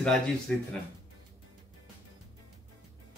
is Rajeev Sreedharan.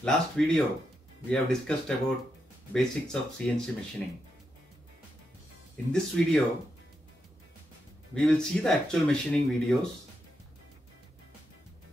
Last video we have discussed about basics of CNC machining. In this video we will see the actual machining videos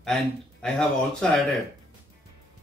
and I have also added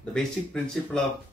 the basic principle of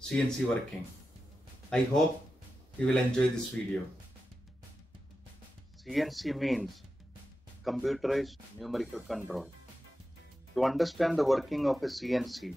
CNC working. I hope you will enjoy this video. CNC means computerized numerical control. To understand the working of a CNC,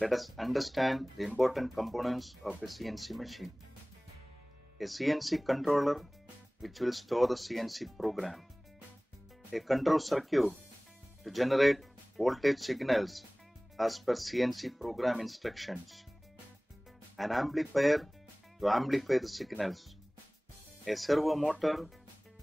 let us understand the important components of a CNC machine. A CNC controller which will store the CNC program. A control circuit to generate voltage signals as per CNC program instructions. An amplifier to amplify the signals. A servo motor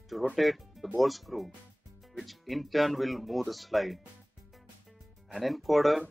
to rotate the ball screw which in turn will move the slide. An encoder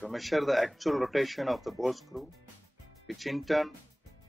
to measure the actual rotation of the ball screw which in turn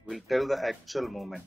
will tell the actual movement.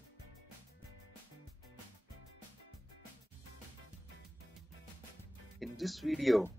In this video,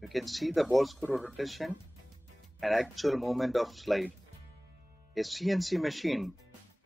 you can see the ball screw rotation and actual movement of slide. A CNC machine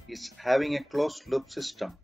is having a closed loop system.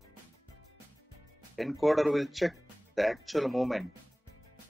Encoder will check the actual movement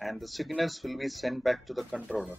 and the signals will be sent back to the controller.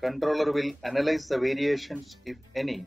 Controller will analyze the variations if any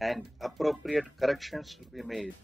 and appropriate corrections will be made.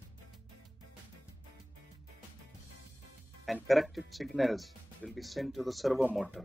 And corrected signals will be sent to the servo motor.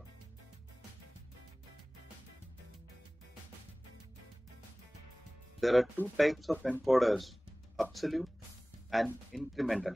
There are two types of encoders, absolute and incremental.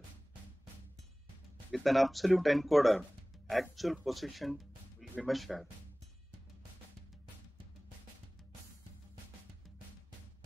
With an absolute encoder, actual position will be measured.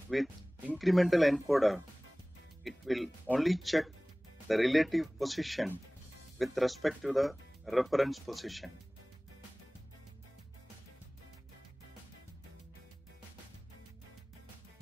With incremental encoder, it will only check the relative position with respect to the reference position.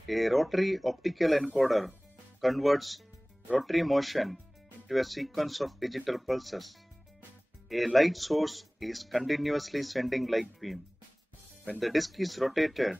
A rotary optical encoder converts rotary motion into a sequence of digital pulses. A light source is continuously sending light beam. When the disk is rotated,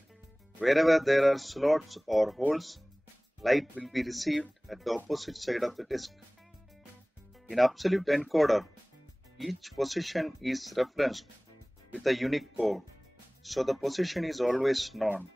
wherever there are slots or holes, light will be received at the opposite side of the disk. In absolute encoder, each position is referenced with a unique code, so the position is always known.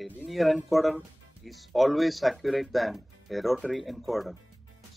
A linear encoder is always accurate than a rotary encoder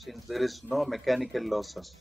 since there is no mechanical losses.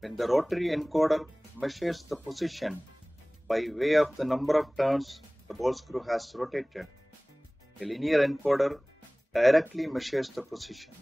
When the rotary encoder measures the position by way of the number of turns the ball screw has rotated, a linear encoder directly measures the position.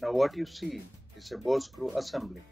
Now what you see is a ball screw assembly.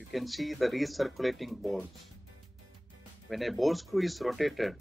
You can see the recirculating balls. When a ball screw is rotated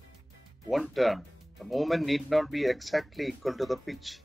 one turn, the movement need not be exactly equal to the pitch.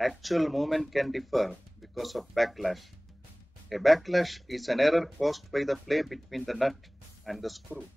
Actual movement can differ because of backlash. A backlash is an error caused by the play between the nut and the screw.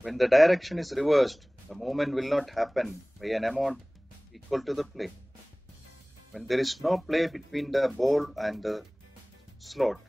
When the direction is reversed, the movement will not happen by an amount equal to the play. When there is no play between the ball and the slot,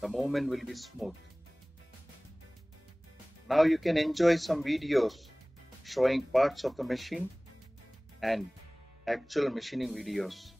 the movement will be smooth. Now you can enjoy some videos showing parts of the machine and actual machining videos.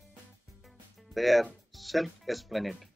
They are self-explanatory.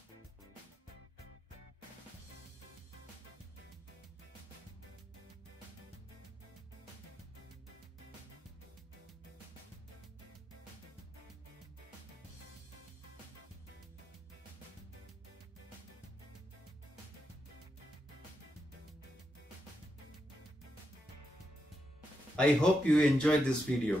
I hope you enjoyed this video.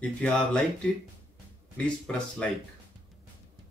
If you have liked it, please press like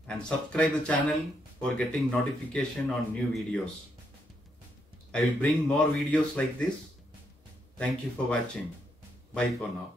and subscribe the channel for getting notification on new videos. I will bring more videos like this. Thank you for watching. Bye for now.